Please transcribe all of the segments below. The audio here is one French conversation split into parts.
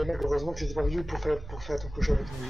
Ouais, mec, heureusement que j'étais pas venu pour faire, pour faire ton cochon avec nous.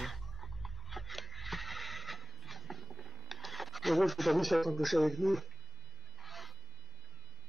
Heureusement que t'es pas venu faire ton cochon avec nous.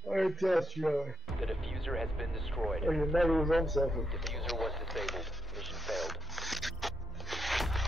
Ouais, tiens, celui-là, ouais. The diffuser has been destroyed. Oh, il est mal aux jambes, ça. Diffuser was disabled. Mission failed.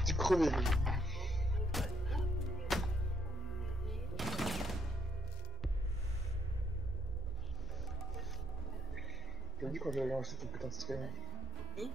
Tu crevé, lui. T'as dit quand j'avais lancé ton putain de stream Oui.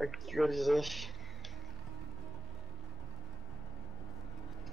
Actualiser.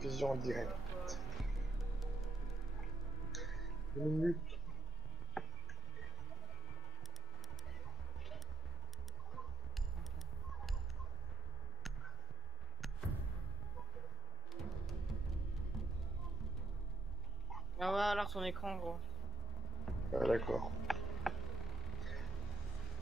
Vision en direct. Une minute. Ah ouais, alors son écran, gros. Ah, d'accord.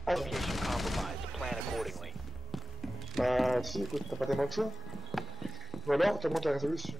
Ah. Bah si, écoute, t'as pas tellement de choix. Ou alors, t'as monté la résolution.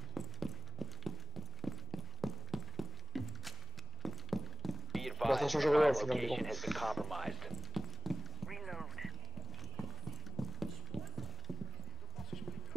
Bah, ça change rien, bomb au final, location bon. has been compromised.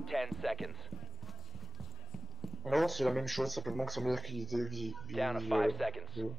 Ten seconds. Non, c'est la même chose, simplement que son meilleur qu'il était vi- vi- Down to vi- five euh, seconds.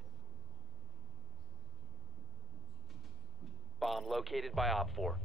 Bomb located by Op 4.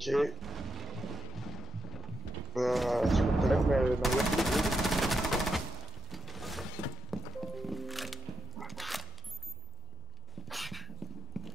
Ok. Bah, tu peux l'heure, mais euh, dans le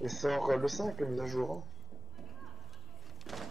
Et sort le 5, la mise à jour. Hein.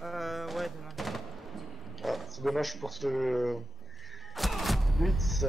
Euh, ouais, demain. Ah, c'est dommage pour ce 8.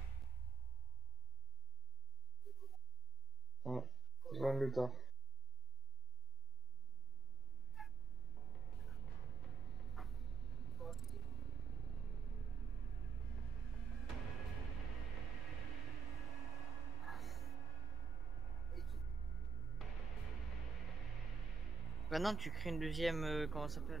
Maintenant, tu crées une deuxième. euh, comment ça s'appelle?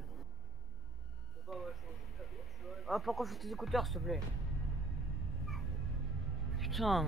Ah, pourquoi fais tes écouteurs, s'il te plaît? Putain.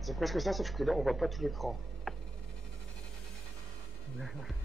C'est presque ça, sauf que là, on voit pas tout l'écran.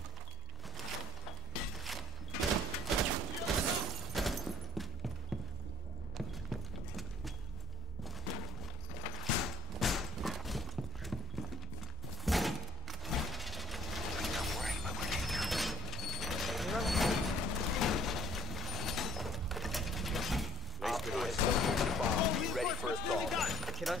assault.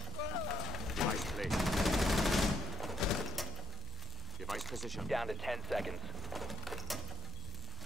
Quel âge Device. Device position. Down to 10 seconds.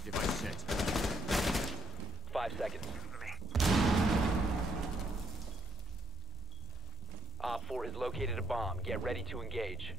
Device set. 5 seconds. Op 4 has located a bomb. Get ready to engage.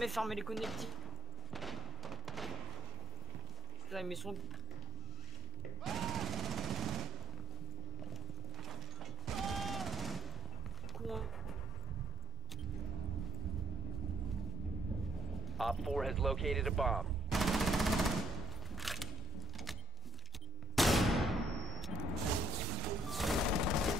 Jamais fermer les connectiques. Là, il met son. Quoi Op 4 has located a bomb.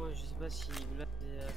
Ouais, je sais pas si là c'est. euh.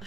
Ah,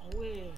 Ah ouais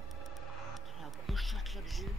j'ai eu.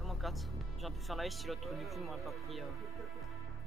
Comment 4 J'ai un peu faire la si l'autre du coup m'aurait pas pris. euh,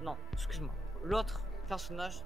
Non, excuse-moi. L'autre personnage.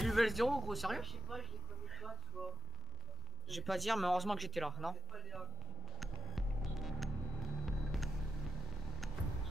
Il level 0 gros, sérieux Je sais pas, je les connais pas, tu vois. Je vais pas dire, mais heureusement que j'étais là, non?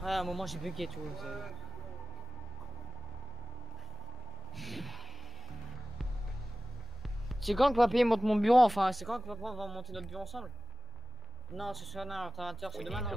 Ouais, à un moment j'ai bugué, tu vois. c'est- quand que papier monte mon bureau Enfin, c'est quand que papa va monter notre bureau ensemble? Non, c'est sur un c'est demain, non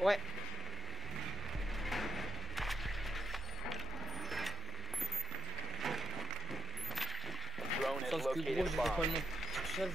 Ouais. Sauf que gros, a je vais pas le monter tout seul.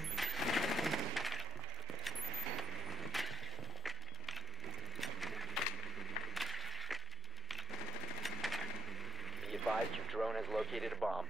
Be advised your drone has located a bomb.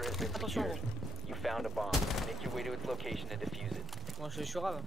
Attention, secured. You found a bomb. Make your way to its location and defuse it. Moi je suis grave.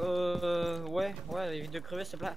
Euh. Ouais, ouais, évite de crever s'il te plaît.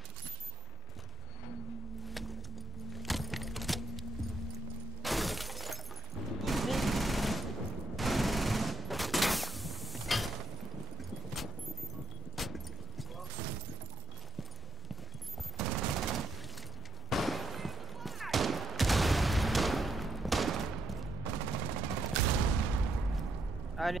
Allez.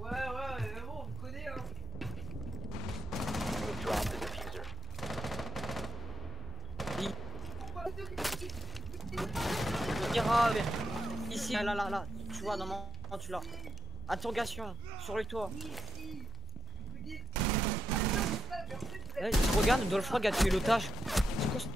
Ouais, ouais, mais bon, vous connaissez, hein. You have dropped the diffuser. Irrable. Ici, là, là, là. Tu vois, normalement, tu l'as. Interrogation, sur le toit. Eh, tu regardes, Dolphrog a tué l'otage. C'est quoi ce-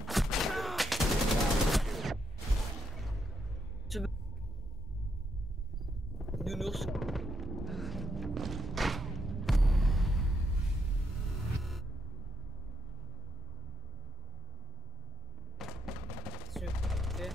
Ce... Nounours. Sûr. Ok.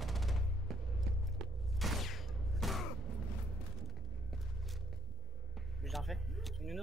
J'ai un fait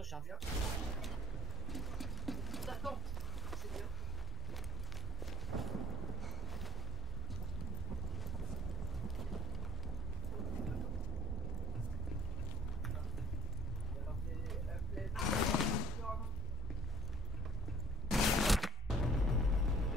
Nounours, j'ai un fait.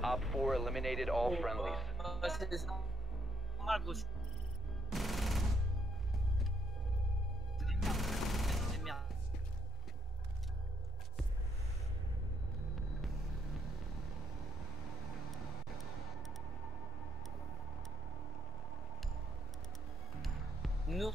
Op 4 eliminated all friendlies. Nours.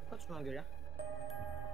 Pourquoi tu m'engueules hein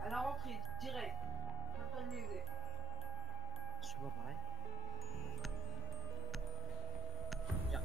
À la rentrée, direct. Pas de musée. Je sais pas pareil. Viens.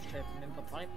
Je t'avais même pas parlé.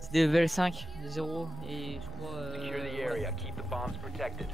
C'est des level 5, des 0 et je crois. Euh, Secure the area. Keep the bombs protected.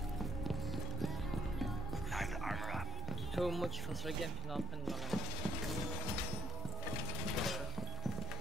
Toi, moi qui fasse la game, puis après, nous allons-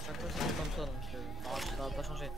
Chaque fois, c'est comme ça, donc euh, ça va pas changer.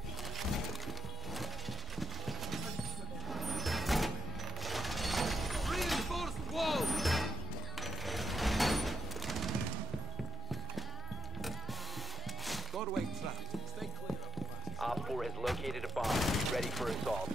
Op 4 has located a bomb. Be ready for assault.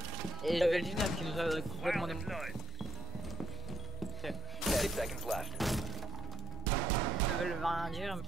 Et 19 qui nous a complètement démonté. Ten seconds left. Le.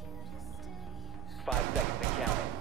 Five seconds and counting.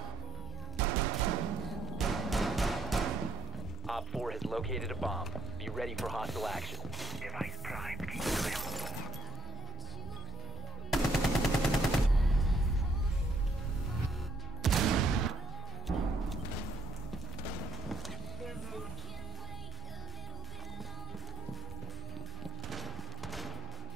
Op 4 has located a bomb. Be ready for hostile action. Device.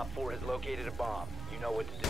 Op 4 has located a bomb. You know what to do.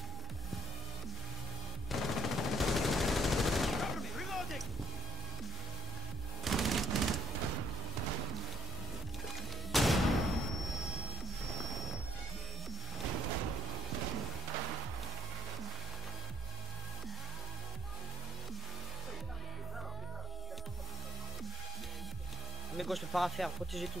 Quoi, je peux pas faire, protégez tout.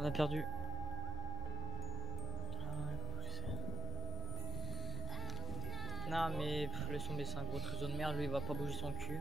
On a perdu. Non mais pff, laisse tomber, c'est un gros trésor de merde, lui il va pas bouger son cul.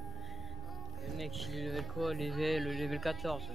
Le mec il est level quoi level, Le level 14. euh.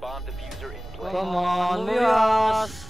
Bomb diffuser in place. Come on,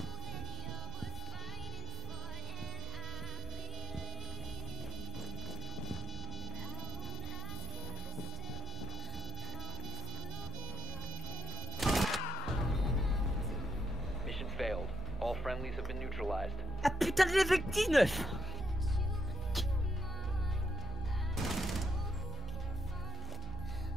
19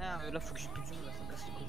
Ah mais là faut que je pique là, ça me casse les couilles.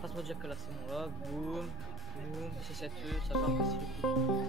Passe-moi dire que là c'est bon là, boum, boum, c'est cette E, ça va me casser les couilles.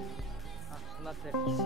Ah, ça m'appelle ici.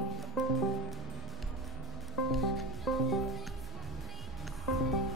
We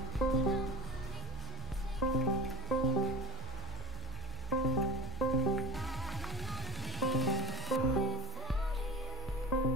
La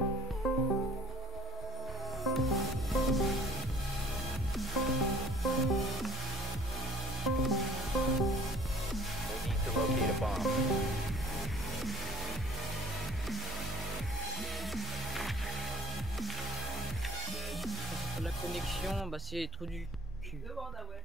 connexion, bah c'est trop du cul. Demande, ouais.